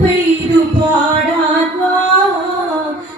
പെയ്തു പാടാൻ വാ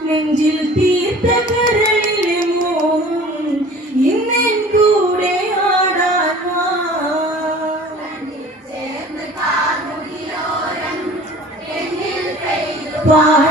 നെഞ്ചിൽ തീർത്ത കരളിലെ മോഹം ഇന്നെൻ കൂടെ ആടാൻ വാ പാ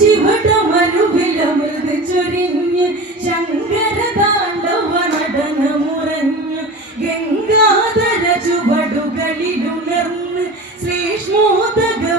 ശിവടമനുവിലമൃതിച്ചൊരിഞ്ഞ് ശങ്കരതാണ്ഡവ നടനമുറഞ്ഞ് ഗംഗാധര ചുവടുകളിലുണർന്ന് ശ്രീഷ്മോദഗവനിയെന്നു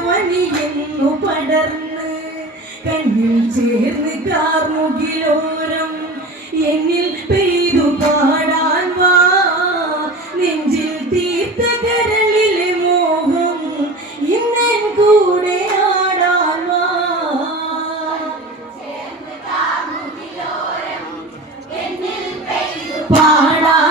പടർന്ന് കണ്ണിൽ ചേർന്ന് കാർമുകിലോ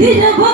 இரவு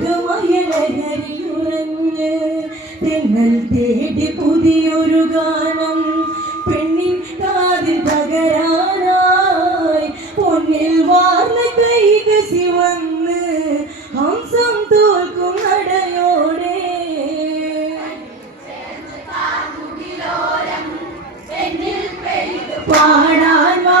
പാടാൻ വാ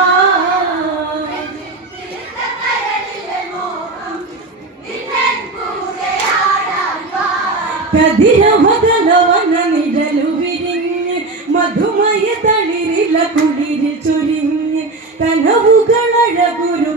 മധുമയ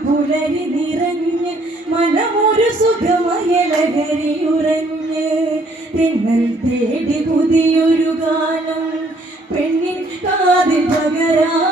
പുലരി തേടി പുതിയൊരു കാലം പെണ്ണിൻ കാതിൽ പകരാ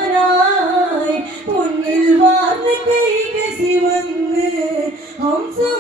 从此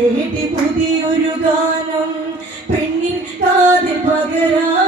തേടി പുതിയൊരു ഗാനം. പെണ്ണിൻ കാതിൽ പകരാ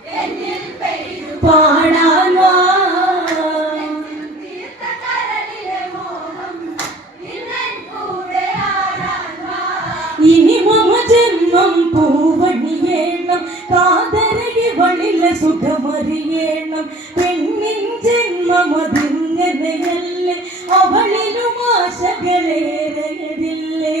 അറിയണം പെണ്ണിൻ ജന്മമതിങ്ങനെയല്ലേ അവളിലും ആശകളേറയതില്ലേ?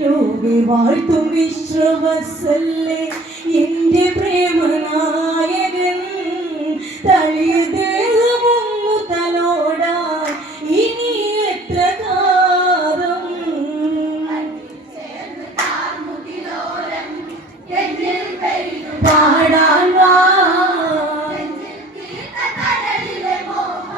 ലോകെ വാഴ്ത്തും വിശ്വവസല്ലേ എന്റെ പ്രേമനായകൻ തളിയത്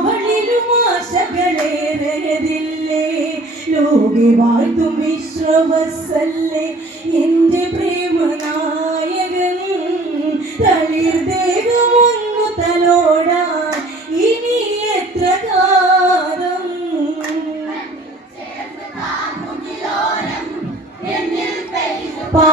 അവളിലും ആശകളേറെതില്ലേ ലോകെ വാഴ്ത്തും വിശ്വവസല്ലേ എന്റെ പ്രേമനായകൻ തളിർ ദേഹമൊന്നു തലോടാ ഇനി എത്ര കാലം? പാ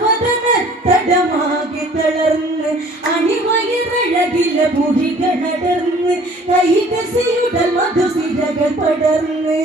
പർവതന തടമാകെ തളർന്ന് അണിമയറഴകില ഭൂഹികളടർന്ന് കൈകസിയുടെ മധുസിരകൾ പടർന്ന്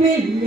മെല്ല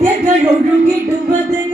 സന്ധ്യകൾ ഒഴുകിടുന്നത്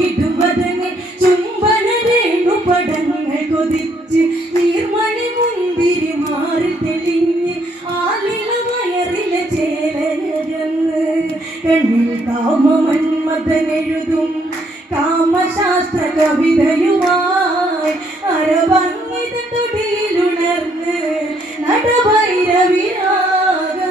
കിട്ടുവതിനെ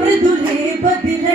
മൃദുലേപതില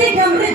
Dígame,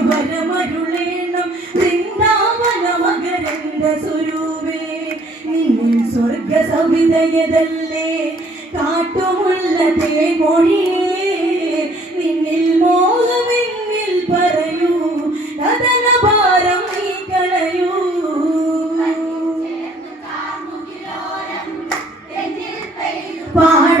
பாட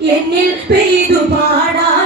എന്നിൽ പെയ്തു പാടാ.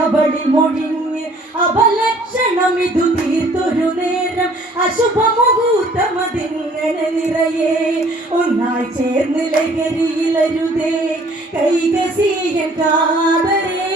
ഇടപടി മുടിഞ്ഞ് അപലക്ഷണം ഇതു തീർത്തൊരു നേരം അശുഭമുഹൂർത്തമതിങ്ങനെ നിറയെ. ഒന്നായി ചേർന്ന് ലഹരിയിലരുതേ. കൈകസീയൻ കാതരേ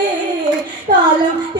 കാലം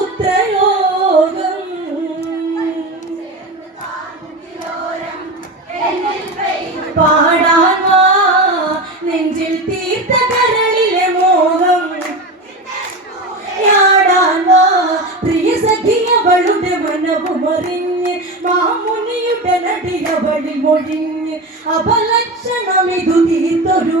അപലക്ഷണമിതു തീർത്തൊരു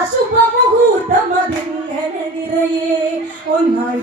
അശുഭമുഹൂർത്തം അതെങ്ങനെ നിറയെ.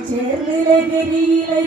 ചേർന്ന് ലഹരിയിലെ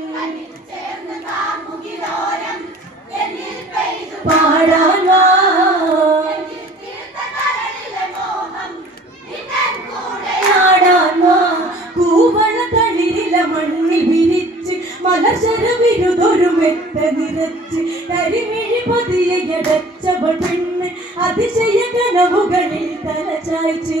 നിറച്ച് കരിമിഴി പതിയടച്ചവൾ പെണ്ണ്. അതിശയ കനവുകളിൽ തലചായ്ച്ച്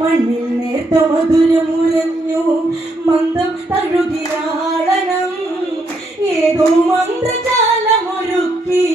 മണ്ണിൽ നേർത്ത മധുരമുരഞ്ഞു മന്ദം തഴുകിയാളനം ഏതോ മന്ദജാലമൊരുക്കി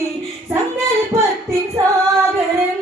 സങ്കൽപ്പത്തിൻ സാഗരൻ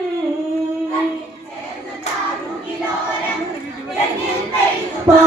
പാ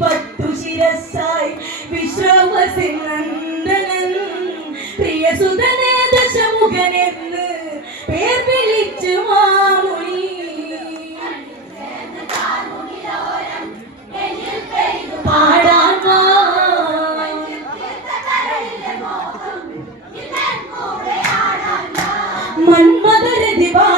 പത്തു ശിരസായി വിശ്രമസിംഹൻ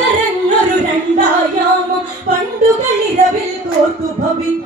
കരങ്ങൊരു രണ്ടായാമം. പണ്ടുകളിരവിൽ കോർത്തു ഭവിക്കും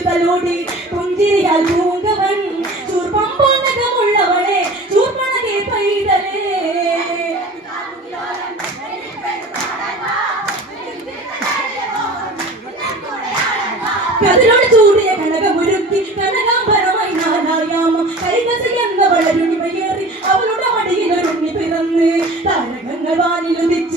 ചുണ്ടുകളോട് പുഞ്ചിരിയാൽ പൂങ്ക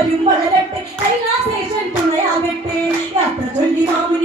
വരും എല്ലാ ശേഷം തുണയാകട്ടെ യാത്ര ചൊല്ലി മാമു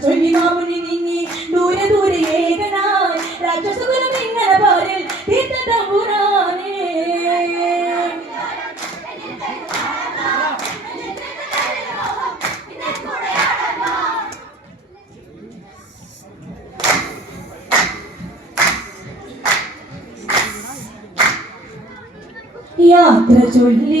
യാത്ര ചൊല്ലി മാമുനി നീ